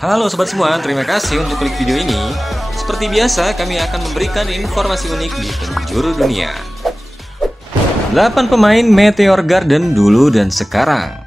Halo sobat semua, terima kasih untuk klik video ini. Seperti biasa, kami akan memberikan informasi unik di penjuru dunia. 8 pemain Meteor Garden dulu dan sekarang.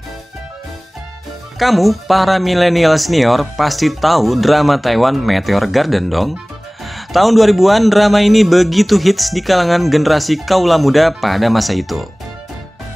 Kamu, para milenial senior, pasti tahu drama Taiwan Meteor Garden dong? Tahun 2000-an, drama ini begitu hits di kalangan generasi kaula muda pada masa itu.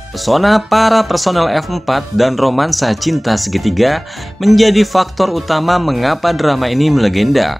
Pesona para personel F4 dan romansa cinta segitiga menjadi faktor utama mengapa drama ini melegenda.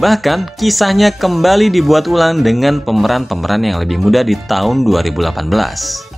Bahkan kisahnya kembali dibuat ulang dengan pemeran-pemeran yang lebih muda di tahun 2018.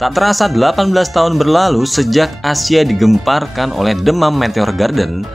Tak terasa 18 tahun berlalu sejak Asia digemparkan oleh demam Meteor Garden,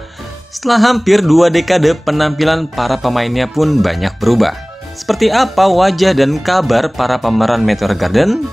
setelah hampir dua dekade penampilan para pemainnya pun banyak berubah. Seperti apa wajah dan kabar para pemeran Meteor Garden?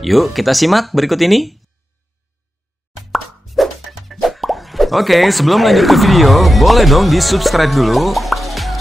Yuk kita simak berikut ini. Oke, sebelum lanjut ke video, boleh dong di subscribe dulu,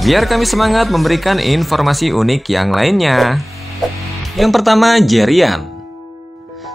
biar kami semangat memberikan informasi unik yang lainnya. Yang pertama, Jerian.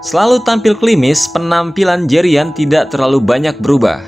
Selalu tampil klimis, penampilan Jerian tidak terlalu banyak berubah.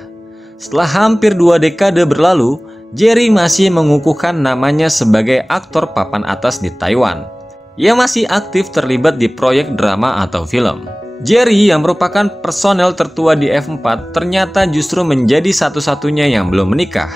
Setelah hampir dua dekade berlalu, Jerry masih mengukuhkan namanya sebagai aktor papan atas di Taiwan. Ia masih aktif terlibat di proyek drama atau film. Jerry yang merupakan personel tertua di F4 ternyata justru menjadi satu-satunya yang belum menikah.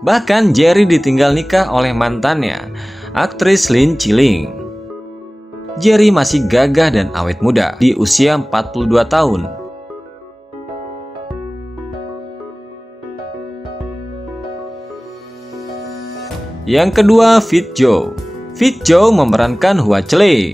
Bahkan Jerry ditinggal nikah oleh mantannya, aktris Lin Chiling. Jerry masih gagah dan awet muda di usia 42 tahun. Yang kedua, Fit Joe. Fit Joe memerankan Hua Chle.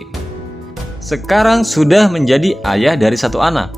Sekarang sudah menjadi ayah dari satu anak.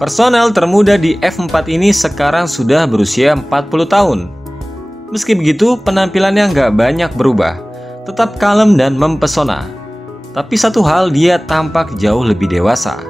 Personel termuda di F4 ini sekarang sudah berusia 40 tahun. Meski begitu, penampilannya nggak banyak berubah, tetap kalem dan mempesona. Tapi satu hal, dia tampak jauh lebih dewasa.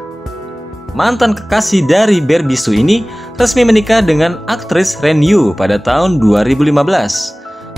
Mantan kekasih dari Berbisu ini resmi menikah dengan aktris Ren Yu pada tahun 2015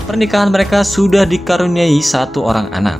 pernikahan mereka sudah dikaruniai satu orang anak.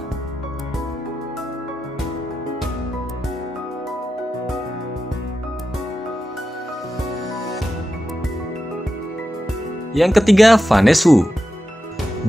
Yang ketiga, Vanesu.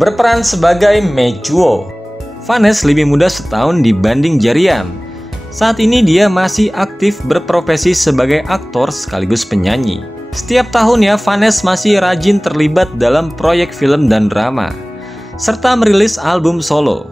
Berperan sebagai Mechuo. Vanes lebih muda setahun dibanding Jarian. Saat ini dia masih aktif berprofesi sebagai aktor sekaligus penyanyi. Setiap tahunnya, Vanes masih rajin terlibat dalam proyek film dan drama, serta merilis album solo.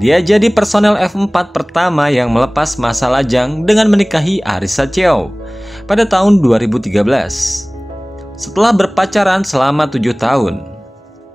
Dia jadi personel F4 pertama yang melepas masa lajang dengan menikahi Arisa Cheo pada tahun 2013. Setelah berpacaran selama tujuh tahun.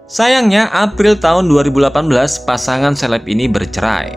Sayangnya, April tahun 2018 pasangan seleb ini bercerai.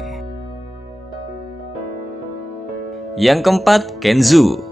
Yang keempat, Kenzu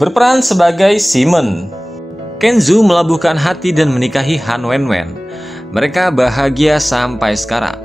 Berperan sebagai Simon, Kenzu melabuhkan hati dan menikahi Han Wenwen. Mereka bahagia sampai sekarang.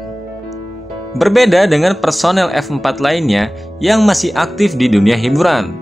Berbeda dengan personel F4 lainnya yang masih aktif di dunia hiburan.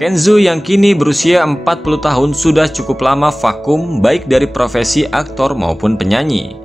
Kenzu yang kini berusia 40 tahun sudah cukup lama vakum baik dari profesi aktor maupun penyanyi.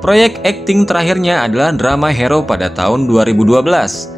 Proyek akting terakhirnya adalah drama Hero pada tahun 2012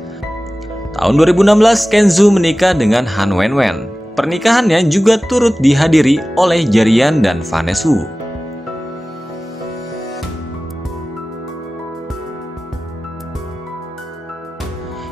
Tahun 2016, Kenzu menikah dengan Han Wenwen. Pernikahannya juga turut dihadiri oleh Jarian dan Vanesu.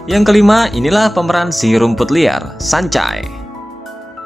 Yang kelima, inilah pemeran si rumput liar, Sancai.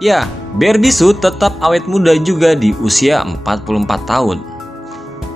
Ya, Berbisu tetap awet muda juga di usia 44 tahun.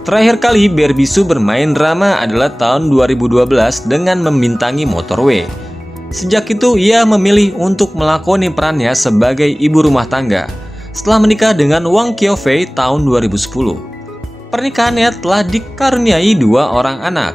Terakhir kali Berbisu bermain drama adalah tahun 2012 dengan membintangi Motorway Sejak itu ia memilih untuk melakoni perannya sebagai ibu rumah tangga setelah menikah dengan Wang Qiufei tahun 2010. Pernikahannya telah dikaruniai dua orang anak.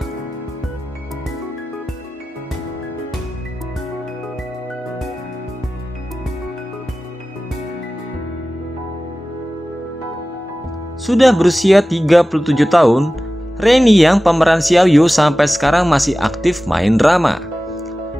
Sudah berusia 37 tahun, Reni yang pemeran Xiao Yu sampai sekarang masih aktif main drama.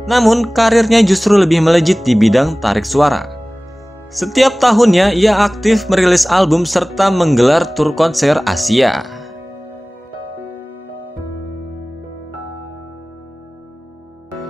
Namun karirnya justru lebih melejit di bidang tarik suara. Setiap tahunnya ia aktif merilis album serta menggelar tur konser Asia.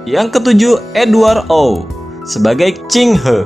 Yang ketujuh, Edward O sebagai Ching He.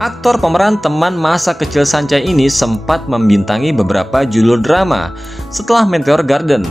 Aktor pemeran teman masa kecil Sancai ini sempat membintangi beberapa judul drama setelah Meteor Garden.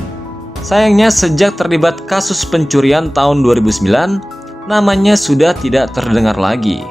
Sayangnya sejak terlibat kasus pencurian tahun 2009, namanya sudah tidak terdengar lagi.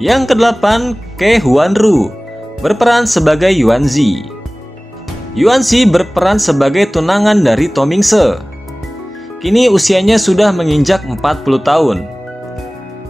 Yang kedelapan, Ke Huan Ru berperan sebagai Yuan Zi. Berperan sebagai tunangan dari Tomingse. Kini usianya sudah menginjak 40 tahun.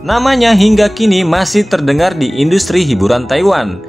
Namanya hingga kini masih terdengar di industri hiburan Taiwan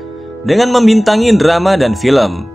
dengan membintangi drama dan film.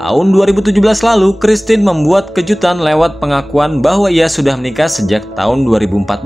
Tahun 2017 lalu, Christine membuat kejutan lewat pengakuan bahwa ia sudah menikah sejak tahun 2014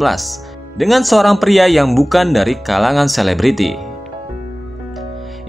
dengan seorang pria yang bukan dari kalangan selebriti.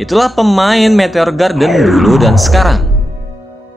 Itulah pemain Meteor Garden dulu dan sekarang.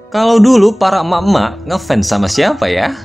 Kalau dulu para emak-emak ngefans sama siapa ya?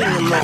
Sing along.